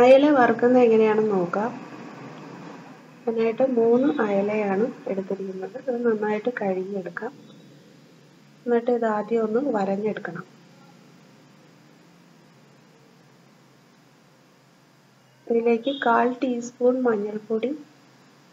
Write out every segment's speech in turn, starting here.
അയല വറുക്കുന്നത് എങ്ങനെയാണെന്ന് നോക്കാം. അതിനായിട്ട് മൂന്ന് അയലയാണ് എടുത്തിരിക്കുന്നത്. അത് നന്നായിട്ട് കഴുകിയെടുക്കാം. എന്നിട്ട് ഇത് ആദ്യം ഒന്ന് വരഞ്ഞെടുക്കണം. ഇതിലേക്ക് കാൽ ടീസ്പൂൺ മഞ്ഞൾപ്പൊടി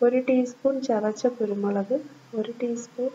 ഒരു ടീസ്പൂൺ ചതച്ച കുരുമുളക് ഒരു ടീസ്പൂൺ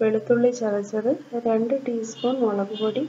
വെളുത്തുള്ളി ചതച്ചത് രണ്ട് ടീസ്പൂൺ മുളക് പൊടി.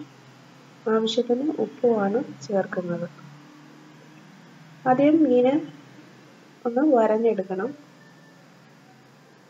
ആവശ്യത്തിന് ഉപ്പുമാണ് ചേർക്കുന്നത്. ആദ്യം മീന് ഒന്ന് വരഞ്ഞെടുക്കണം.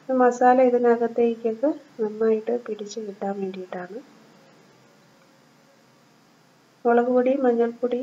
മസാല ഇതിനകത്തേക്കൊക്കെ നന്നായിട്ട് പിടിച്ച് കിട്ടാൻ വേണ്ടിയിട്ടാണ്. മുളക് പൊടി മഞ്ഞൾപ്പൊടി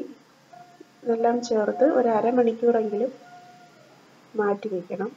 ഇതെല്ലാം ചേർത്ത് ഒരു അരമണിക്കൂറെങ്കിലും മാറ്റി വയ്ക്കണം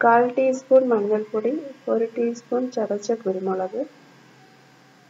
കാൽ ടീസ്പൂൺ മഞ്ഞൾപ്പൊടി ഒരു ടീസ്പൂൺ ചതച്ച കുരുമുളക്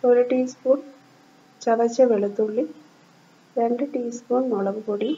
ഒരു ടീസ്പൂൺ ചതച്ച വെളുത്തുള്ളി രണ്ട് ടീസ്പൂൺ മുളക് പൊടി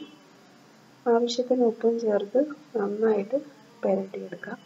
ആവശ്യത്തിന് ഉപ്പും ചേർത്ത് നന്നായിട്ട് പുരട്ടിയെടുക്കാം.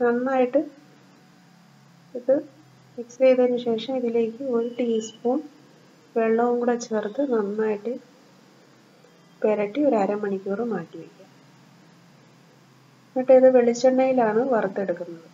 നന്നായിട്ട് ഇത് മിക്സ് ചെയ്തതിന് ശേഷം ഇതിലേക്ക് ഒരു ടീസ്പൂൺ വെള്ളവും കൂടെ ചേർത്ത് നന്നായിട്ട് പുരട്ടി ഒരു അരമണിക്കൂർ മാറ്റി വയ്ക്കുക എന്നിട്ട് ഇത് വെളിച്ചെണ്ണയിലാണ് വറുത്തെടുക്കുന്നത്.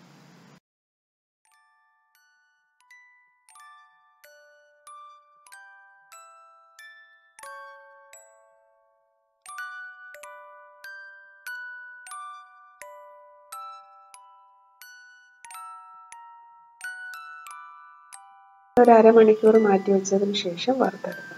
ഒരു അരമണിക്കൂർ മാറ്റി വെച്ചതിന് ശേഷം വറുത്തെടുക്കും.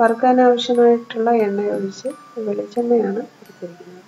വറുക്കാൻ ആവശ്യമായിട്ടുള്ള എണ്ണ ഒഴിച്ച് വെളിച്ചെണ്ണയാണ് എടുത്തിരിക്കുന്നത്.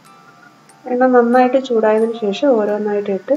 എണ്ണ നന്നായിട്ട് ചൂടായതിന് ശേഷം ഓരോന്നായിട്ട് ഇട്ട്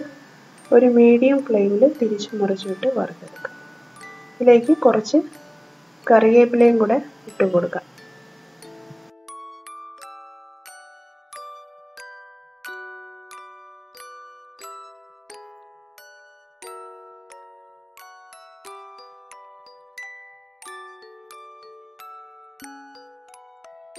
ഒരു മീഡിയം ഫ്ലെയിമിൽ തിരിച്ചു മുറിച്ചിട്ട് വറുത്തെടുക്കുക ഇതിലേക്ക് കുറച്ച് കറിവേപ്പിലയും കൂടെ ഇട്ട് കൊടുക്കാം